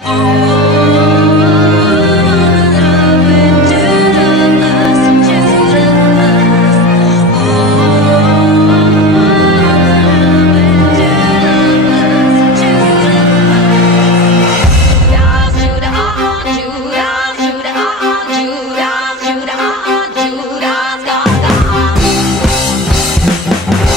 Oh.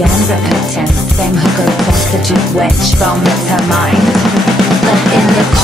beyond repentance Same hooker prostitute wench from her mind. But in the